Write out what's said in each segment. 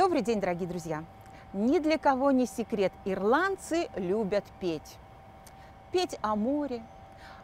Добрый день, дорогие друзья! Ни для кого не секрет, ирландцы любят петь. Петь о море,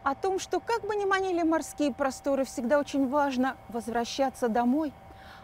о том, что как бы ни манили морские просторы, всегда очень важно возвращаться домой,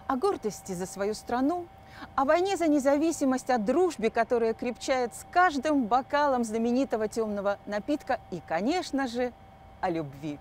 о гордости за свою страну, о войне за независимость, о дружбе, которая крепчает с каждым бокалом знаменитого темного напитка и, конечно же, о любви.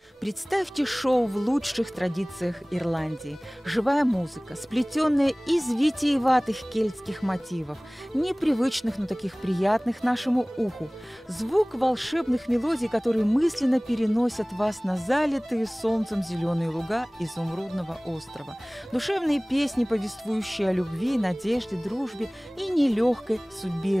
Представьте шоу в лучших традициях Ирландии. Живая музыка, сплетенная из витиеватых кельтских мотивов, непривычных, но таких приятных нашему уху. Звук волшебных мелодий, которые мысленно переносят вас на залитые солнцем зеленые луга изумрудного острова. Душевные песни, повествующие о любви, надежде, дружбе и нелегкой судьбе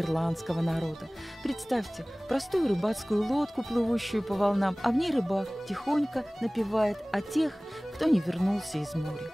ирландского народа. Представьте простую рыбацкую лодку, плывущую по волнам, а в ней рыбак тихонько тихонько напевает о тех, кто не вернулся из моря.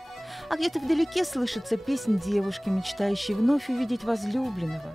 А где-то вдалеке слышится песнь девушки, мечтающей вновь увидеть возлюбленного.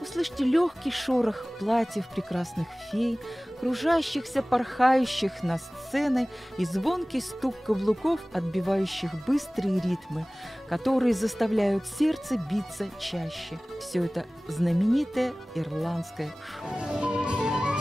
Услышьте легкий шорох платьев прекрасных фей, кружащихся, порхающих на сцены и звонкий стук каблуков, отбивающих быстрые ритмы, которые заставляют сердце биться чаще. Все это знаменитое ирландское шоу.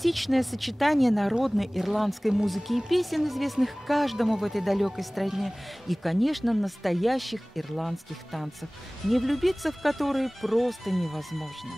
Аутентичное сочетание народной ирландской музыки и песен, известных каждому в этой далекой стране, и, конечно, настоящих ирландских танцев, не влюбиться в которые просто невозможно.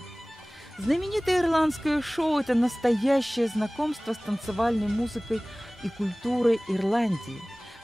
Знаменитое ирландское шоу – это настоящее знакомство с танцевальной музыкой и культурой Ирландии.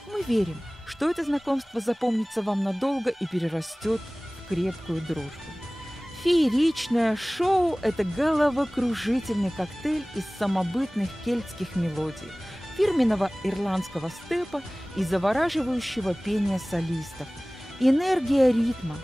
Мы верим, что это знакомство запомнится вам надолго и перерастет в крепкую дружбу. Фееричное шоу – это головокружительный коктейль из самобытных кельтских мелодий, фирменного ирландского степа и завораживающего пения солистов. Энергия ритма,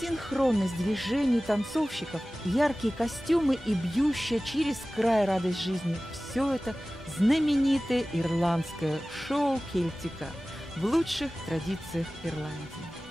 синхронность движений танцовщиков, яркие костюмы и бьющая через край радость жизни – все это знаменитое ирландское шоу Кельтика в лучших традициях Ирландии.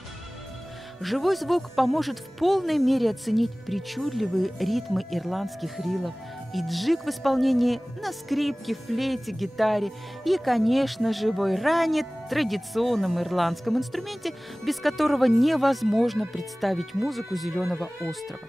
Живой звук поможет в полной мере оценить причудливые ритмы ирландских рилов и джик в исполнении на скрипке, флейте, гитаре и, конечно же, бойране – традиционном ирландском инструменте, без которого невозможно представить музыку Зеленого острова.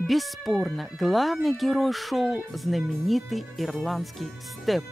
Бесспорно, главный герой шоу – знаменитый ирландский степ,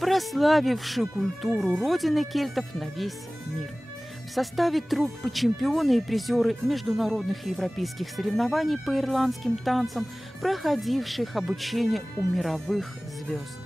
прославивший культуру родины кельтов на весь мир – в составе труппы чемпионы и призеры международных и европейских соревнований по ирландским танцам, проходивших обучение у мировых звезд.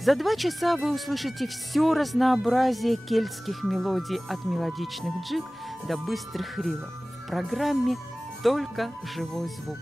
За два часа вы услышите все разнообразие кельтских мелодий от мелодичных джиг до быстрых рилов. В программе только живой звук.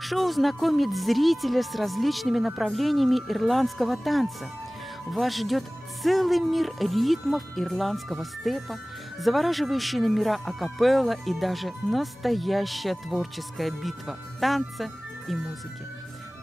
Шоу знакомит зрителя с различными направлениями ирландского танца – вас ждет целый мир ритмов ирландского степа, завораживающие номера акапелла и даже настоящая творческая битва танца и музыки.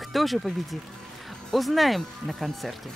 Кто же победит? Узнаем на концерте.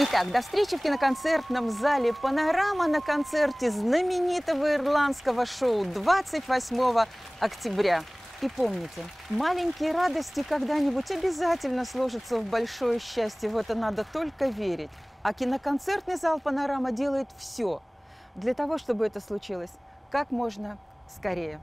Итак, до встречи в киноконцертном зале «Панорама» на концерте знаменитого ирландского шоу 28 октября. И помните, маленькие радости когда-нибудь обязательно сложатся в большое счастье, в это надо только верить. А киноконцертный зал «Панорама» делает все для того, чтобы это случилось как можно скорее.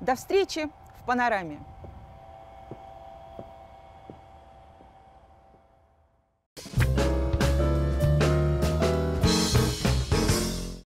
До встречи в «Панораме».